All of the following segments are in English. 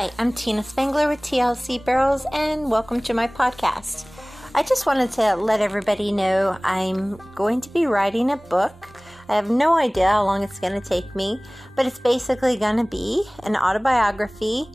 Hi, I'm Tina Spangler with TLC Barrels, and welcome to my podcast. I just wanted to let everybody know I'm going to be writing a book. I have no idea how long it's going to take me, but it's basically going to be an autobiography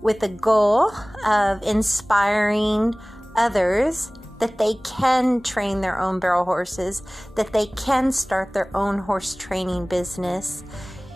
with the goal of inspiring others that they can train their own barrel horses, that they can start their own horse training business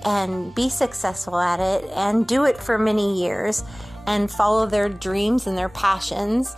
and be successful at it and do it for many years and follow their dreams and their passions.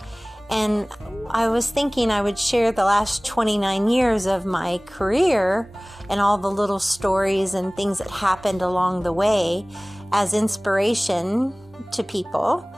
And I was thinking I would share the last 29 years of my career and all the little stories and things that happened along the way as inspiration to people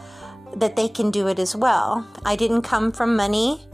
that they can do it as well. I didn't come from money.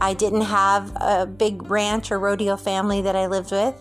I didn't have a big ranch or rodeo family that I lived with.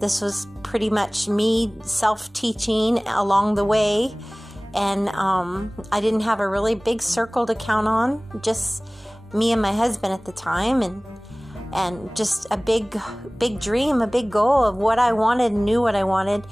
This was pretty much me self teaching along the way. And um, I didn't have a really big circle to count on, just me and my husband at the time. And and just a big, big dream, a big goal of what I wanted, knew what I wanted.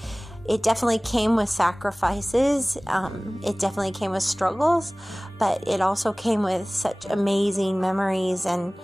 It definitely came with sacrifices. Um, it definitely came with struggles, but it also came with such amazing memories and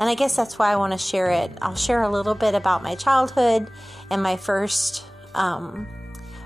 and I guess that's why I want to share it. I'll share a little bit about my childhood and my first um,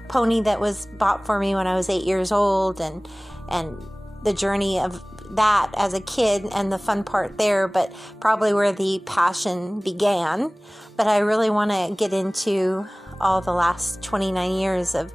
pony that was bought for me when I was eight years old, and and the journey of that as a kid and the fun part there, but probably where the passion began. But I really want to get into all the last 29 years of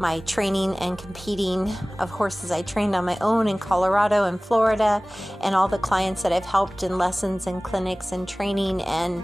my training and competing of horses I trained on my own in Colorado and Florida, and all the clients that I've helped in lessons and clinics and training, and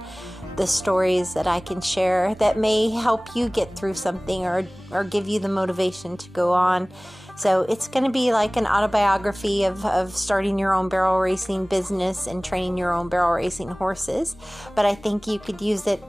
the stories that I can share that may help you get through something or, or give you the motivation to go on. So it's going to be like an autobiography of, of starting your own barrel racing business and training your own barrel racing horses. But I think you could use it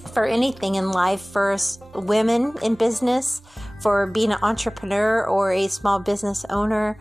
for anything in life for women in business, for being an entrepreneur or a small business owner,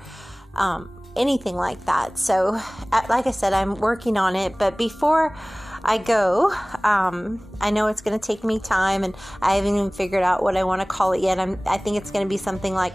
um, anything like that. So, like I said, I'm working on it. But before I go, um, I know it's going to take me time, and I haven't even figured out what I want to call it yet. I'm, I think it's going to be something like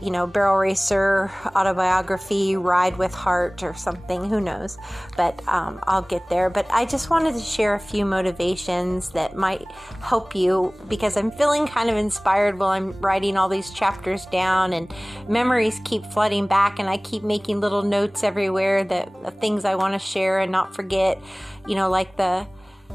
you know, barrel racer autobiography, ride with heart, or something. Who knows? But um, I'll get there. But I just wanted to share a few motivations that might help you because I'm feeling kind of inspired while I'm writing all these chapters down, and memories keep flooding back, and I keep making little notes everywhere that things I want to share and not forget. You know, like the,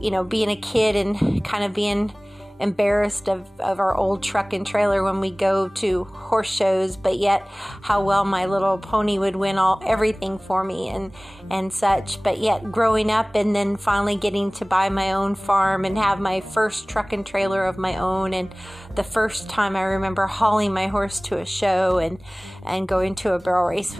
you know, being a kid and kind of being embarrassed of, of our old truck and trailer when we go to horse shows, but yet how well my little pony would win all everything for me and and such. But yet growing up and then finally getting to buy my own farm and have my first truck and trailer of my own and the first time I remember hauling my horse to a show and and going to a barrel race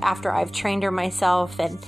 after I've trained her myself and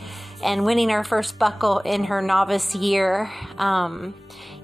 and winning our first buckle in her novice year. Um,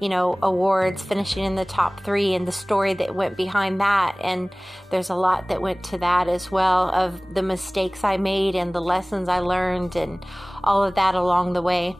you know, awards, finishing in the top three, and the story that went behind that. And there's a lot that went to that as well of the mistakes I made and the lessons I learned and all of that along the way.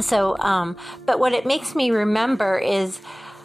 So, um, but what it makes me remember is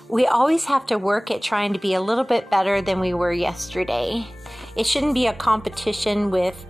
we always have to work at trying to be a little bit better than we were yesterday. It shouldn't be a competition with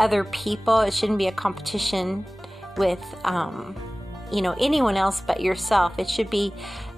other people, it shouldn't be a competition with, um, you know anyone else but yourself. It should be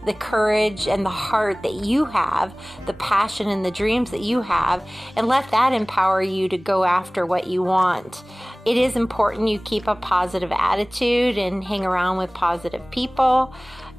the courage and the heart that you have the passion and the dreams that you have and let that empower you to go after what you want. It is important you keep a positive attitude and hang around with positive people.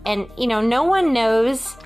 And you know no one knows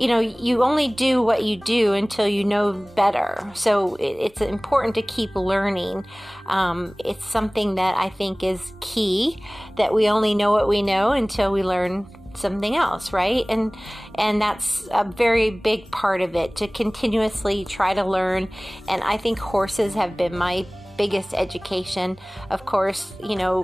you know, you only do what you do until you know better. So it's important to keep learning. Um, it's something that I think is key that we only know what we know until we learn something else right and and that's a very big part of it to continuously try to learn and i think horses have been my biggest education. Of course, you know,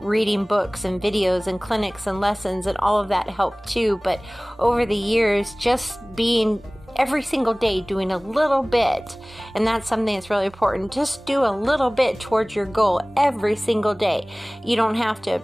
reading books and videos and clinics and lessons and all of that helped too. But over the years, just being every single day doing a little bit and that's something that's really important just do a little bit towards your goal every single day you don't have to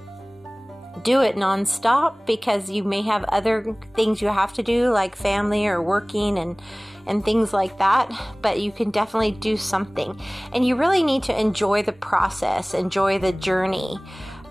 do it nonstop because you may have other things you have to do, like family or working and and things like that. But you can definitely do something, and you really need to enjoy the process, enjoy the journey.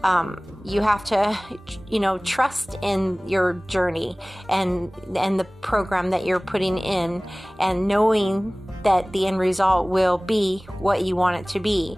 Um, you have to, you know, trust in your journey and and the program that you're putting in, and knowing that the end result will be what you want it to be.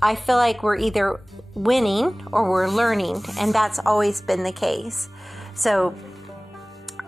I feel like we're either winning or we're learning, and that's always been the case. So,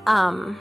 um,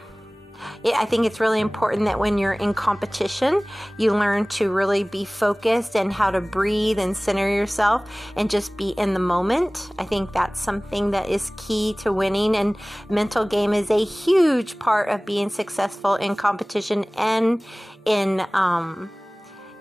it, I think it's really important that when you're in competition, you learn to really be focused and how to breathe and center yourself and just be in the moment. I think that's something that is key to winning, and mental game is a huge part of being successful in competition and in um,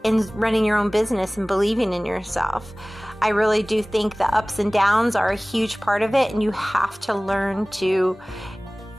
in running your own business and believing in yourself. I really do think the ups and downs are a huge part of it, and you have to learn to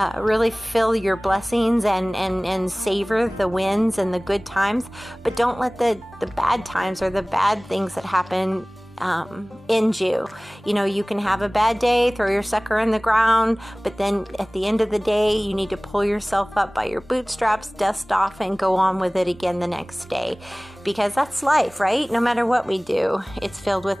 uh, really fill your blessings and, and, and savor the wins and the good times, but don't let the, the bad times or the bad things that happen um, end you. You know, you can have a bad day, throw your sucker in the ground, but then at the end of the day, you need to pull yourself up by your bootstraps, dust off, and go on with it again the next day. Because that's life, right? No matter what we do, it's filled with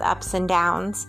ups and downs.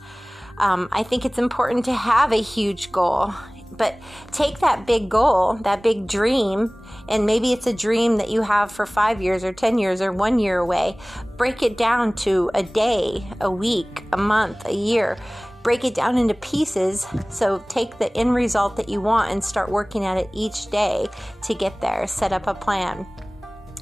Um, I think it's important to have a huge goal, but take that big goal, that big dream, and maybe it's a dream that you have for five years or 10 years or one year away. Break it down to a day, a week, a month, a year. Break it down into pieces. So take the end result that you want and start working at it each day to get there. Set up a plan.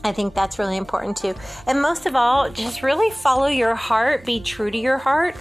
I think that's really important too. And most of all, just really follow your heart, be true to your heart.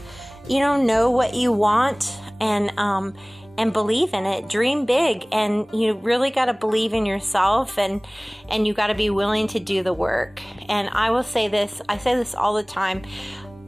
You know, know what you want and um, and believe in it. Dream big and you really got to believe in yourself and and you got to be willing to do the work. And i will say this i say this all the time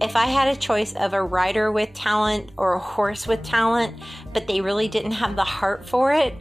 if I had a choice of a rider with talent or a horse with talent, but they really didn't have the heart for it,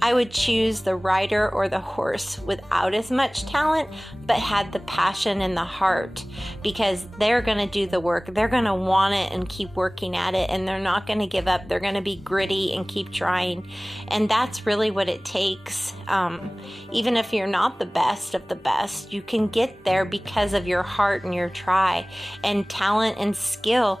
I would choose the rider or the horse without as much talent, but had the passion and the heart because they're going to do the work. They're going to want it and keep working at it, and they're not going to give up. They're going to be gritty and keep trying. And that's really what it takes. Um, even if you're not the best of the best, you can get there because of your heart and your try. And talent and skill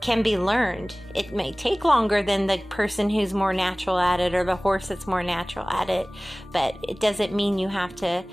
can be learned. It may take longer than the person who's more natural at it or the horse that's more natural at it, but it doesn't mean you have to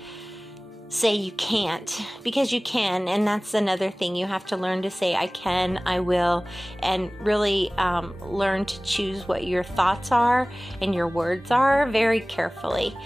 say you can't because you can and that's another thing. You have to learn to say i can i will and really um, learn to choose what your thoughts are and your words are very carefully.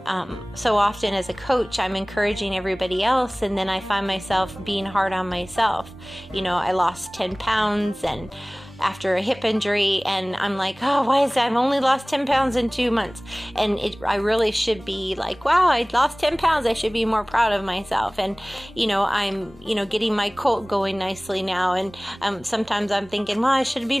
Um, so often as a coach i'm encouraging everybody else and then i find myself being hard on myself. You know i lost 10 pounds and after a hip injury and I'm like, oh, why is that? I've only lost 10 pounds in two months. And it, I really should be like, wow, I lost 10 pounds. I should be more proud of myself. And, you know, I'm, you know, getting my colt going nicely now. And um, sometimes I'm thinking, well, I should be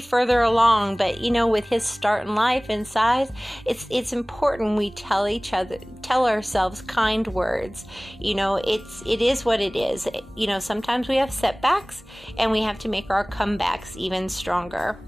further along. But, you know, with his start in life and size, it's, it's important we tell each other, tell ourselves kind words. You know, it's, it is what it is. You know, sometimes we have setbacks and we have to make our comebacks even stronger.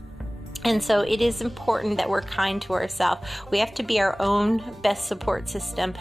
And so it is important that we're kind to ourselves. We have to be our own best support system.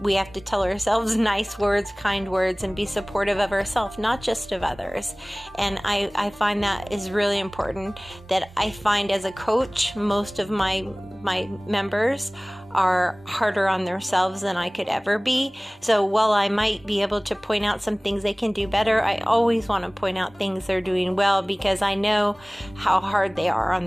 We have to tell ourselves nice words, kind words, and be supportive of ourselves, not just of others. And I, I find that is really important. That I find as a coach, most of my my members are harder on themselves than I could ever be. So while I might be able to point out some things they can do better, I always want to point out things they're doing well because I know how hard they are on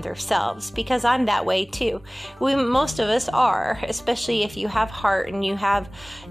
themselves because I'm that way too. We most of us are, especially if you have heart and you have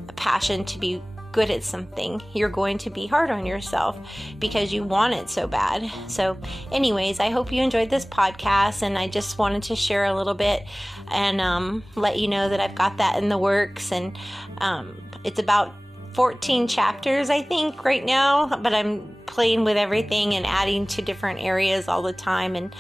a passion to be good at something, you're going to be hard on yourself because you want it so bad. So, anyways, I hope you enjoyed this podcast, and I just wanted to share a little bit and um, let you know that I've got that in the works, and um, it's about 14 chapters, I think, right now, but I'm playing with everything and adding to different areas all the time. And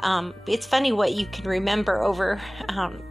um, it's funny what you can remember over um,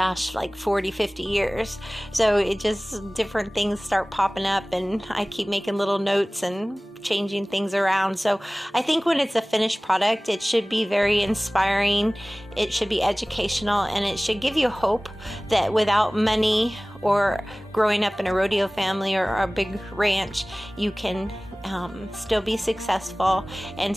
gosh, like 40, 50 years. So it just different things start popping up, and I keep making little notes and changing things around. So I think when it's a finished product, it should be very inspiring, it should be educational, and it should give you hope that without money or growing up in a rodeo family or a big ranch, you can um, still be successful and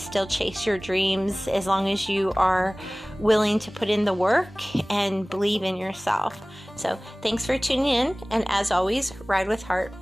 still chase your dreams as long as you are willing to put in the work and believe in yourself. So, thanks for tuning in, and as always, ride with heart.